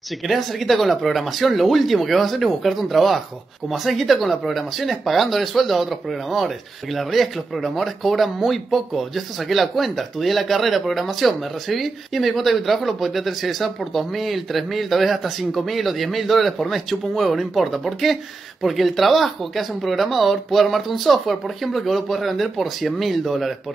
Si querés hacer guita con la programación, lo último que vas a hacer es buscarte un trabajo. Como haces guita con la programación es pagándole sueldo a otros programadores. Porque la realidad es que los programadores cobran muy poco. Yo esto saqué la cuenta, estudié la carrera de programación, me recibí y me di cuenta que mi trabajo lo podría terciarizar por 2.000, 3.000, tal vez hasta 5.000 o 10.000 dólares por mes. Chupa un huevo, no importa. ¿Por qué? Porque el trabajo que hace un programador puede armarte un software, por ejemplo, que vos lo puedes revender por 100.000 dólares, por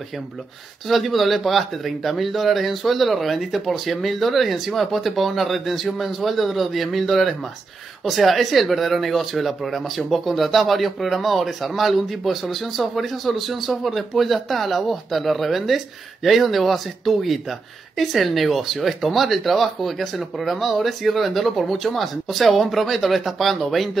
ejemplo. Entonces al tipo tal vez pagaste 30.000 dólares en sueldo, lo revendiste por 100.000 dólares y encima después te pagó una retención mensual de otros 10.000 mil dólares más. O sea, ese es el verdadero negocio de la programación. Vos contratás varios programadores, armás algún tipo de solución software, esa solución software después ya está a la bosta, la revendés y ahí es donde vos haces tu guita. Ese es el negocio, es tomar el trabajo que hacen los programadores y revenderlo por mucho más. O sea, vos en promedio le estás pagando 20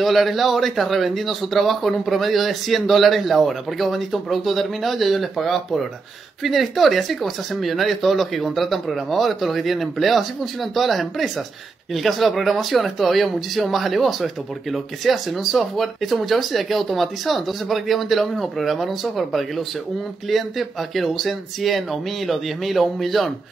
dólares la hora y estás revendiendo su trabajo en un promedio de 100 dólares la hora, porque vos vendiste un producto terminado y ellos les pagabas por hora. Fin de la historia, así como se hacen millonarios todos los que contratan programadores, todos los que tienen empleados, así funcionan todas las empresas. Y en el caso de la programación es todavía muchísimo más alevoso esto, porque lo que se hace en un software, esto muchas veces ya queda automatizado, entonces prácticamente lo mismo programar un software para que lo use un cliente a que lo usen 100 o 1000 o 10.000 o un millón.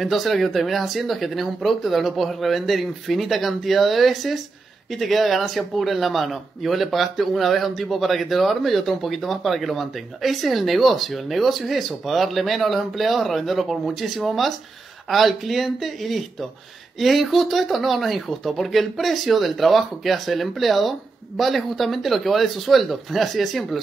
Entonces lo que terminas haciendo es que tienes un producto, tal vez lo puedes revender infinita cantidad de veces y te queda ganancia pura en la mano. Y vos le pagaste una vez a un tipo para que te lo arme y otro un poquito más para que lo mantenga. Ese es el negocio. El negocio es eso, pagarle menos a los empleados, revenderlo por muchísimo más al cliente y listo. ¿Y es injusto esto? No, no es injusto, porque el precio del trabajo que hace el empleado vale justamente lo que vale su sueldo. Así de simple, el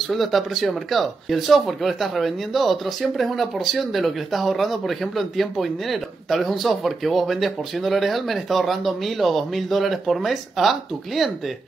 sueldo está a precio de mercado. Y el software que vos le estás revendiendo a otro siempre es una porción de lo que le estás ahorrando, por ejemplo, en tiempo y dinero. Tal vez un software que vos vendés por 100 dólares al mes está ahorrando 1000 o 2000 dólares por mes a tu cliente.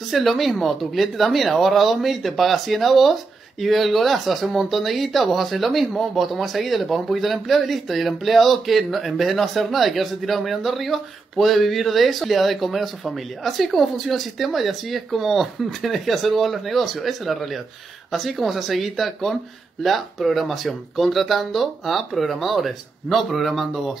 Entonces es lo mismo, tu cliente también ahorra 2000, te paga 100 a vos y ve el golazo, hace un montón de guita, vos haces lo mismo, vos tomás esa guita, le pagas un poquito al empleado y listo. Y el empleado que en vez de no hacer nada y quedarse tirado mirando arriba, puede vivir de eso y le da de comer a su familia. Así es como funciona el sistema y así es como tenés que hacer vos los negocios. Esa es la realidad. Así como se hace guita con la programación, contratando a programadores, no programando vos,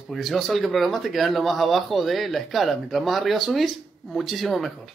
porque si vos sos el que programaste, quedan lo más abajo de la escala. Mientras más arriba subís, muchísimo mejor.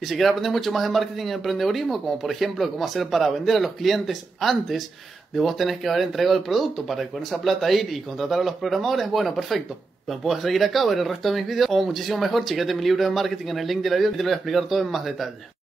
Y si quieres aprender mucho más de marketing y emprendedurismo, como por ejemplo cómo hacer para vender a los clientes antes de vos tenés que haber entregado el producto para con esa plata ir y contratar a los programadores, bueno, perfecto. Me puedes seguir acá, ver el resto de mis videos, o muchísimo mejor, chequete mi libro de marketing en el link de la video y te lo voy a explicar todo en más detalle.